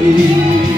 You.